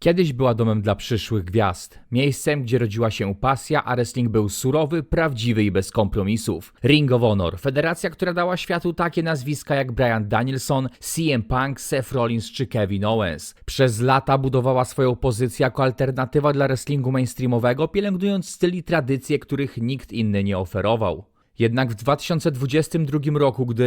Kiedyś była domem dla przyszłych gwiazd, miejscem, gdzie rodziła się pasja, a wrestling był surowy, prawdziwy i bez kompromisów. Ring of Honor, federacja, która dała światu takie nazwiska jak Brian Danielson, CM Punk, Seth Rollins czy Kevin Owens. Przez lata budowała swoją pozycję jako alternatywa dla wrestlingu mainstreamowego, pielęgnując styl i tradycje, których nikt inny nie oferował. Jednak w 2022 roku, gdy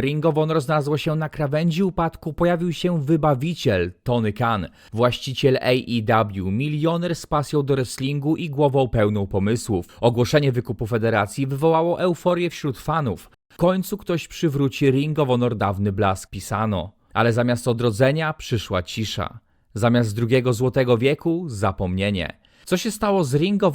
Ring of Honor znalazło się na krawędzi upadku, pojawił się wybawiciel Tony Khan, właściciel AEW, milioner z pasją do wrestlingu i głową pełną pomysłów. Ogłoszenie wykupu federacji wywołało euforię wśród fanów. W końcu ktoś przywróci Ring of Honor dawny blask pisano. Ale zamiast odrodzenia przyszła cisza. Zamiast drugiego złotego wieku zapomnienie. Co się stało z Ring of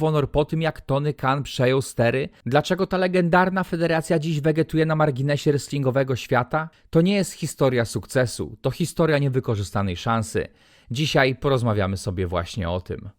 Honor po tym, jak Tony Khan przejął stery? Dlaczego ta legendarna federacja dziś wegetuje na marginesie wrestlingowego świata? To nie jest historia sukcesu, to historia niewykorzystanej szansy. Dzisiaj porozmawiamy sobie właśnie o tym.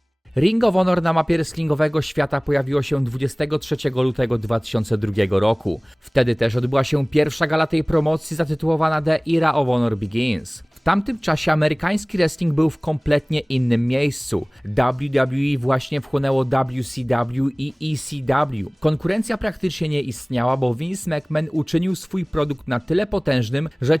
Ring of Honor na mapie wrestlingowego świata pojawiło się 23 lutego 2002 roku. Wtedy też odbyła się pierwsza gala tej promocji zatytułowana The Era of Honor Begins. Tamtym czasie amerykański wrestling był w kompletnie innym miejscu. WWE właśnie wchłonęło WCW i ECW. Konkurencja praktycznie nie istniała, bo Vince McMahon uczynił swój produkt na tyle potężnym, że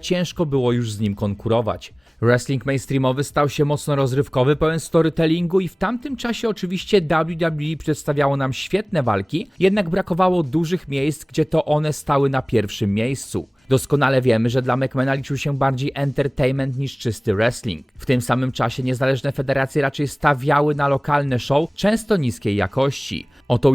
ciężko było już z nim konkurować. Wrestling mainstreamowy stał się mocno rozrywkowy, pełen storytellingu i w tamtym czasie oczywiście WWE przedstawiało nam świetne walki, jednak brakowało dużych miejsc, gdzie to one stały na pierwszym miejscu. Doskonale wiemy, że dla McMahona liczył się bardziej entertainment niż czysty wrestling. W tym samym czasie niezależne federacje raczej stawiały na lokalne show, często niskiej jakości. O tą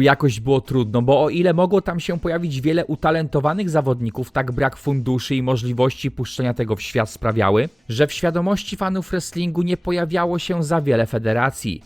jakość było trudno, bo o ile mogło tam się pojawić wiele utalentowanych zawodników, tak brak funduszy i możliwości puszczenia tego w świat sprawiały, że w świadomości fanów wrestlingu nie pojawiało się za wiele federacji.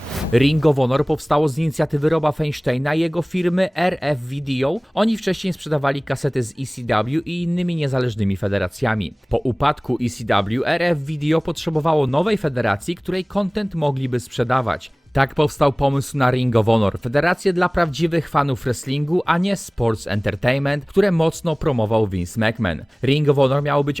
Ring of Honor powstało z inicjatywy Roba Feinsteina i jego firmy RF Video. Oni wcześniej sprzedawali kasety z ECW i innymi niezależnymi federacjami. Po upadku ECW RF Video potrzebowało nowej federacji, której content mogliby sprzedawać. Tak powstał pomysł na Ring of Honor, federację dla prawdziwych fanów wrestlingu, a nie Sports Entertainment, które mocno promował Vince McMahon. Ring of Honor miało być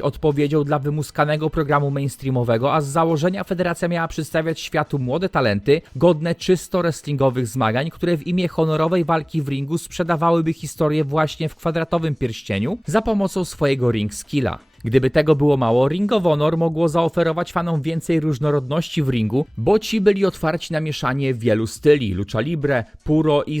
odpowiedzią dla wymuskanego programu mainstreamowego, a z założenia federacja miała przedstawiać światu młode talenty, godne czysto wrestlingowych zmagań, które w imię honorowej walki w ringu sprzedawałyby historię właśnie w kwadratowym pierścieniu za pomocą swojego ring skilla. Gdyby tego było mało, Ring of Honor mogło zaoferować fanom więcej różnorodności w ringu, bo ci byli otwarci na mieszanie wielu styli, lucha libre, puro i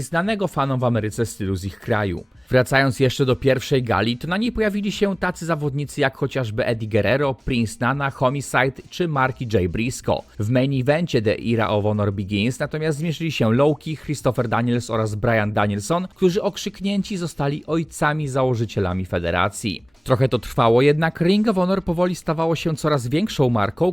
znanego fanom w Ameryce stylu z ich kraju. Wracając jeszcze do pierwszej gali, to na niej pojawili się tacy zawodnicy jak chociażby Eddie Guerrero, Prince Nana, Homicide czy Marky J. Briscoe. W main evencie The Era of Honor Begins natomiast zmierzyli się Loki, Christopher Daniels oraz Brian Danielson, którzy okrzyknięci zostali ojcami założycielami federacji. Trochę to trwało, jednak Ring of Honor powoli stawało się coraz większą marką,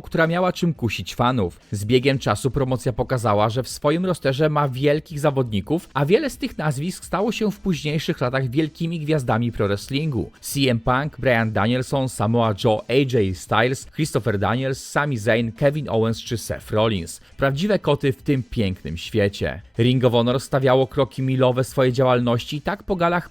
która miała czym kusić fanów. Z biegiem czasu promocja pokazała, że w swoim rosterze ma wielkich zawodników, a wiele z tych nazwisk stało się w późniejszych latach wielkimi gwiazdami pro wrestlingu. CM Punk, Brian Danielson, Samoa Joe, AJ Styles, Christopher Daniels, Sami Zayn, Kevin Owens czy Seth Rollins. Prawdziwe koty w tym pięknym świecie. Ring of Honor stawiało kroki milowe swojej działalności i tak po galach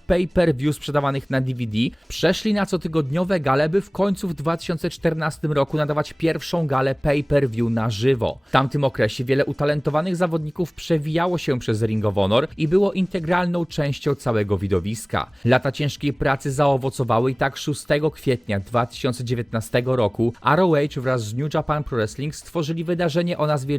pay-per-view sprzedawanych na DVD przeszli na cotygodniowe gale, by w końcu w 2014 roku nadawać pierwszą galę pay-per-view na żywo. W tamtym okresie wiele utalentowanych zawodników przewijało się przez Ring of Honor i było integralną częścią całego widowiska. Lata ciężkiej pracy zaowocowały i tak 6 kwietnia 2019 roku ROH wraz z New Japan Pro Wrestling stworzyli wydarzenie o nazwie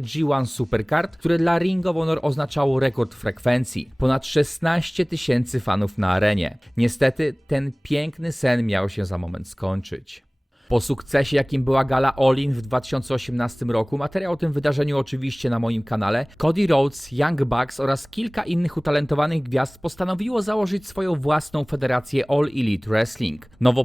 G1 Supercard, które dla Ring of Honor oznaczało rekord frekwencji. Ponad 16 tysięcy fanów na arenie. Niestety ten piękny sen miał się za moment skończyć. Po sukcesie, jakim była gala All In w 2018 roku, materiał o tym wydarzeniu oczywiście na moim kanale, Cody Rhodes, Young Bucks oraz kilka innych utalentowanych gwiazd postanowiło założyć swoją własną federację All Elite Wrestling. Nowo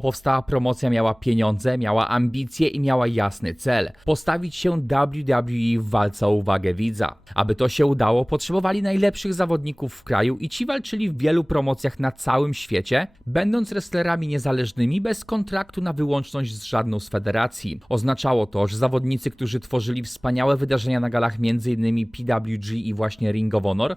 powstała promocja miała pieniądze, miała ambicje i miała jasny cel postawić się WWE w walce o uwagę widza. Aby to się udało, potrzebowali najlepszych zawodników w kraju i ci walczyli w wielu promocjach na całym świecie, będąc wrestlerami niezależnymi bez kontraktu na wyłączność z żadną z federacji. Oznaczało to, że zawodnicy, którzy tworzyli wspaniałe wydarzenia na galach m.in. PWG i właśnie Ring of Honor,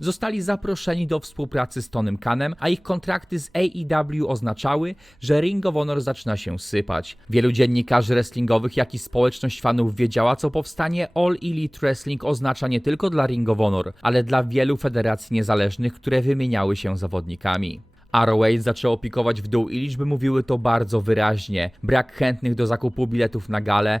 zostali zaproszeni do współpracy z Tonym Kanem, a ich kontrakty z AEW oznaczały, że Ring of Honor zaczyna się sypać. Wielu dziennikarzy wrestlingowych, jak i społeczność fanów wiedziała, co powstanie All Elite Wrestling oznacza nie tylko dla Ring of Honor, ale dla wielu federacji niezależnych, które wymieniały się zawodnikami. ROH zaczęło pikować w dół i liczby mówiły to bardzo wyraźnie. Brak chętnych do zakupu biletów na gale.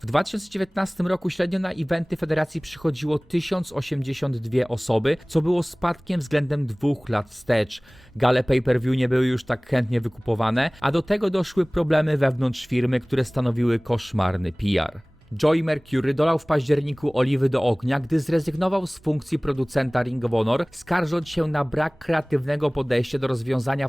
W 2019 roku średnio na eventy federacji przychodziło 1082 osoby, co było spadkiem względem dwóch lat wstecz. Gale pay-per-view nie były już tak chętnie wykupowane, a do tego doszły problemy wewnątrz firmy, które stanowiły koszmarny PR. Joey Mercury dolał w październiku oliwy do ognia, gdy zrezygnował z funkcji producenta Ring of Honor, skarżąc się na brak kreatywnego podejścia do rozwiązania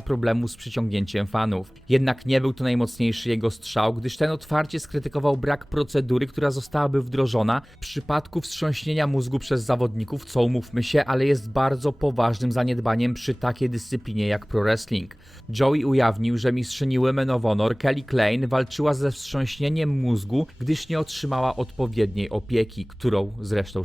problemu z przyciągnięciem fanów. Jednak nie był to najmocniejszy jego strzał, gdyż ten otwarcie skrytykował brak procedury, która zostałaby wdrożona w przypadku wstrząśnienia mózgu przez zawodników, co umówmy się, ale jest bardzo poważnym zaniedbaniem przy takiej dyscyplinie jak pro wrestling. Joey ujawnił, że mistrzyni Women of Honor Kelly Klein walczyła ze wstrząśnieniem mózgu, gdyż nie otrzymała odpowiedniej opieki, którą zresztą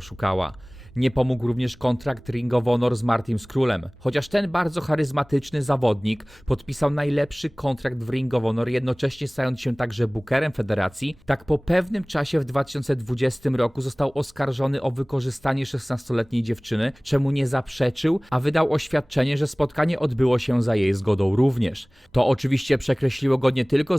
szukała. Nie pomógł również kontrakt Ring of Honor z Martim Skrulem. Chociaż ten bardzo charyzmatyczny zawodnik podpisał najlepszy kontrakt w Ring of Honor, jednocześnie stając się także bookerem federacji, tak po pewnym czasie w 2020 roku został oskarżony o wykorzystanie 16-letniej dziewczyny, czemu nie zaprzeczył, a wydał oświadczenie, że spotkanie odbyło się za jej zgodą również. To oczywiście przekreśliło go nie tylko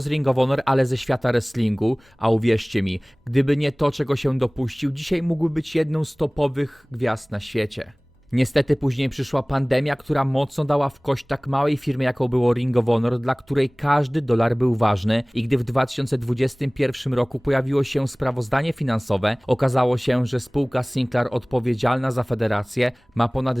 z Ring of Honor, ale ze świata wrestlingu, a uwierzcie mi, gdyby nie to, czego się dopuścił, dzisiaj mógłby być jedną z topowych gwiazd na świecie. Niestety później przyszła pandemia, która mocno dała w kość tak małej firmie, jaką było Ring of Honor, dla której każdy dolar był ważny i gdy w 2021 roku pojawiło się sprawozdanie finansowe, okazało się, że spółka Sinclair odpowiedzialna za federację ma ponad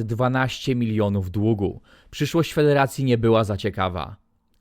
12 milionów długu. Przyszłość federacji nie była za ciekawa.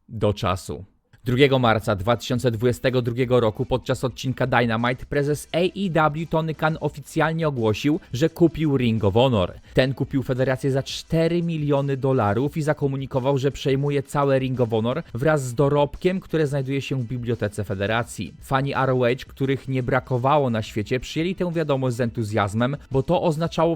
Do czasu. 2 marca 2022 roku podczas odcinka Dynamite prezes AEW Tony Khan oficjalnie ogłosił, że kupił Ring of Honor. Ten kupił federację za 4 miliony dolarów i zakomunikował, że przejmuje całe Ring of Honor wraz z dorobkiem, które znajduje się w bibliotece federacji. Fani ROH, których nie brakowało na świecie, przyjęli tę wiadomość z entuzjazmem, bo to oznaczało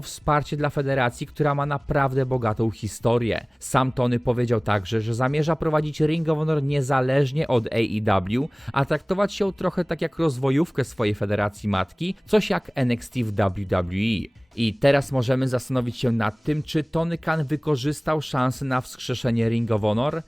wsparcie dla federacji, która ma naprawdę bogatą historię. Sam Tony powiedział także, że zamierza prowadzić Ring of Honor niezależnie od AEW, a traktować ją trochę tak jak rozwojówkę swojej federacji matki, coś jak NXT w WWE. I teraz możemy zastanowić się nad tym, czy Tony Khan wykorzystał szansę na wskrzeszenie Ring of Honor?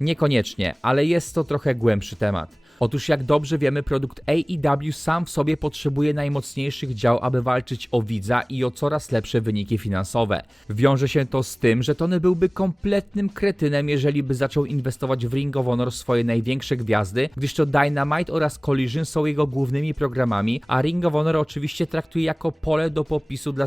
Niekoniecznie, ale jest to trochę głębszy temat. Otóż jak dobrze wiemy, produkt AEW sam w sobie potrzebuje najmocniejszych dział, aby walczyć o widza i o coraz lepsze wyniki finansowe. Wiąże się to z tym, że Tony byłby kompletnym kretynem, jeżeli by zaczął inwestować w Ring of Honor swoje największe gwiazdy, gdyż to Dynamite oraz Collision są jego głównymi programami, a Ring of Honor oczywiście traktuje jako pole do popisu dla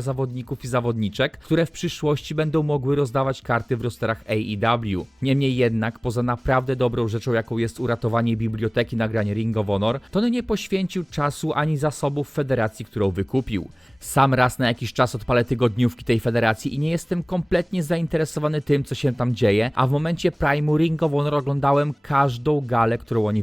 zawodników i zawodniczek, które w przyszłości będą mogły rozdawać karty w rosterach AEW. Niemniej jednak, poza naprawdę dobrą rzeczą, jaką jest uratowanie biblioteki nagranie Ring of Honor, Tony nie poświęcił czasu ani zasobów federacji, którą wykupił. Sam raz na jakiś czas odpalę tygodniówki tej federacji i nie jestem kompletnie zainteresowany tym, co się tam dzieje, a w momencie Prime'u Ring of Honor oglądałem każdą galę, którą oni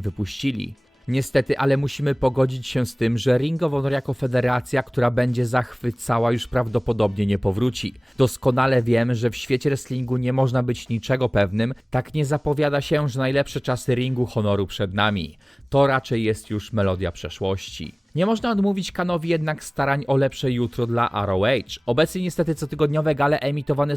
wypuścili. Niestety, ale musimy pogodzić się z tym, że Ring of Honor jako federacja, która będzie zachwycała, już prawdopodobnie nie powróci. Doskonale wiem, że w świecie wrestlingu nie można być niczego pewnym, tak nie zapowiada się, że najlepsze czasy Ringu Honoru przed nami. To raczej jest już melodia przeszłości. Nie można odmówić Kanowi jednak starań o lepsze jutro dla ROH. Obecnie niestety cotygodniowe gale emitowane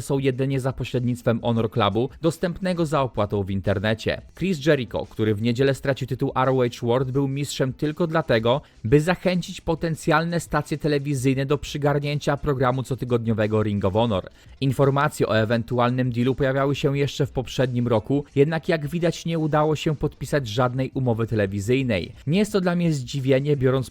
są jedynie za pośrednictwem Honor Clubu, dostępnego za opłatą w internecie. Chris Jericho, który w niedzielę stracił tytuł ROH World, był mistrzem tylko dlatego, by zachęcić potencjalne stacje telewizyjne do przygarnięcia programu cotygodniowego Ring of Honor. Informacje o ewentualnym dealu pojawiały się jeszcze w poprzednim roku, jednak jak widać nie udało się podpisać żadnej umowy telewizyjnej. Nie jest to dla mnie zdziwienie, biorąc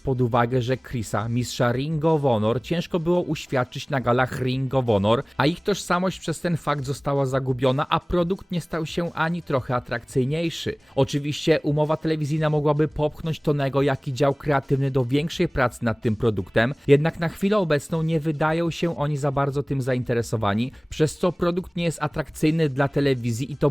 pod pod uwagę, że Chrisa, mistrza Ring of Honor, ciężko było uświadczyć na galach Ring of Honor, a ich tożsamość przez ten fakt została zagubiona, a produkt nie stał się ani trochę atrakcyjniejszy. Oczywiście umowa telewizyjna mogłaby popchnąć Tonego, jak i dział kreatywny do większej pracy nad tym produktem, jednak na chwilę obecną nie wydają się oni za bardzo tym zainteresowani, przez co produkt nie jest atrakcyjny dla telewizji i to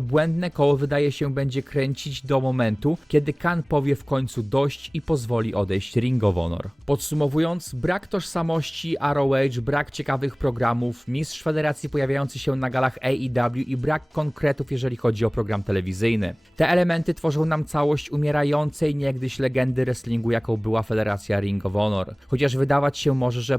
błędne koło wydaje się będzie kręcić do momentu, kiedy Khan powie w końcu dość i pozwoli odejść Ring of Honor. Podsumowując, brak tożsamości ROH, brak ciekawych programów, mistrz federacji pojawiający się na galach AEW i brak konkretów jeżeli chodzi o program telewizyjny. Te elementy tworzą nam całość umierającej niegdyś legendy wrestlingu jaką była federacja Ring of Honor. Chociaż wydawać się może, że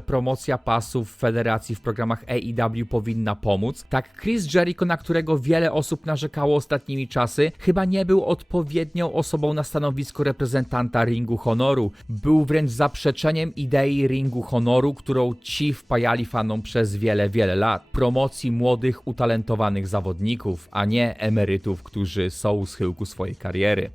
promocja pasów federacji w programach AEW powinna pomóc, tak Chris Jericho, na którego wiele osób narzekało ostatnimi czasy, chyba nie był odpowiednią osobą na stanowisku reprezentanta Ringu Honoru. Był wręcz zaprzeczeniem idei Ringu Honoru, którą ci wpajali fanom przez wiele, wiele lat. Promocji młodych, utalentowanych zawodników, a nie emerytów, którzy są u schyłku swojej kariery.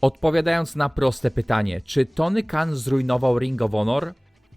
Odpowiadając na proste pytanie, czy Tony Khan zrujnował Ring of Honor?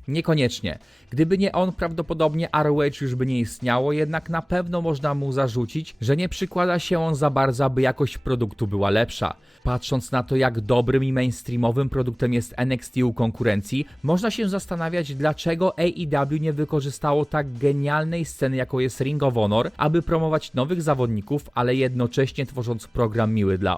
Niekoniecznie. Gdyby nie on, prawdopodobnie ROH już by nie istniało, jednak na pewno można mu zarzucić, że nie przykłada się on za bardzo, aby jakość produktu była lepsza. Patrząc na to, jak dobrym i mainstreamowym produktem jest NXT u konkurencji, można się zastanawiać, dlaczego AEW nie wykorzystało tak genialnej sceny, jaką jest Ring of Honor, aby promować nowych zawodników, ale jednocześnie tworząc program miły dla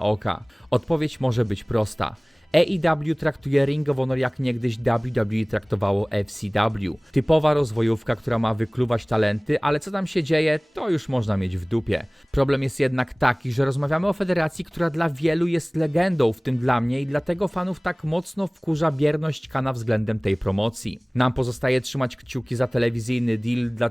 oka. Odpowiedź może być prosta. AEW traktuje Ring of Honor jak niegdyś WWE traktowało FCW. Typowa rozwojówka, która ma wykluwać talenty, ale co tam się dzieje, to już można mieć w dupie. Problem jest jednak taki, że rozmawiamy o federacji, która dla wielu jest legendą, w tym dla mnie i dlatego fanów tak mocno wkurza bierność Kana względem tej promocji. Nam pozostaje trzymać kciuki za telewizyjny deal dla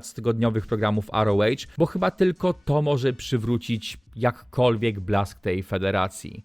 cotygodniowych programów ROH, bo chyba tylko to może przywrócić jakkolwiek blask tej federacji.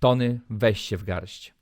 Tony, weź się w garść.